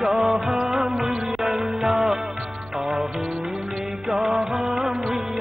گاہ اللہ، آہو نے گاہ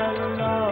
اللہ۔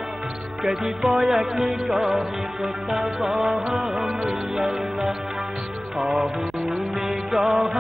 کدی پایا نے گاہ تباہ اللہ۔ آہو نے گاہ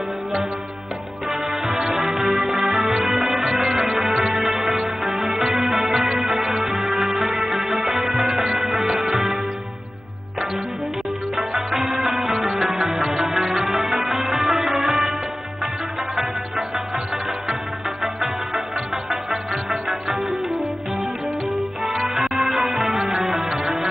اللہ۔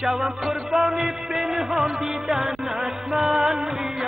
شوم قربان پنهان دیدن از من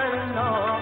الله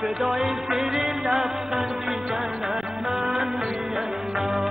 فدای زیر لبخند دیدن از من الله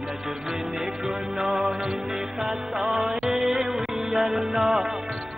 نه جرم نه گناه نه خطای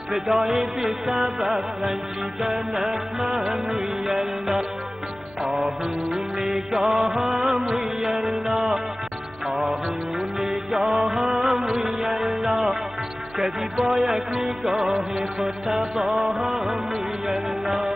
فدای بی سبب رنجیدن از من الله آهو نگاهم کدی با یک نگاه خود تباهم الله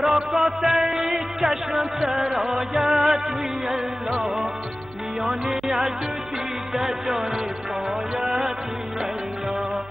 نگارا کاسه چشمم سرایت می الله میان عجوزی در جای پایت می الله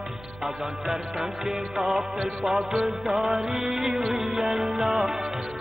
از آن ترسم که غافل پا گذاری وی الله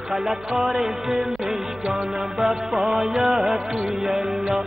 خلط خار زمشگانم به پایت وی الله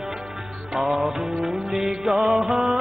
آهو نگاهم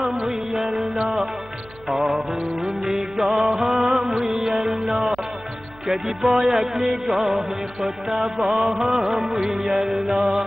کدی با یک نگاه خود تباهم وی الله.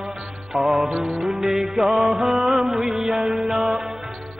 آهو نگاهم وی الله.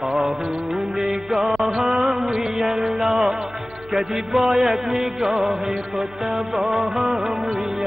آهو نگاهم وی الله. کدی با یک نگاه خود تباهم وی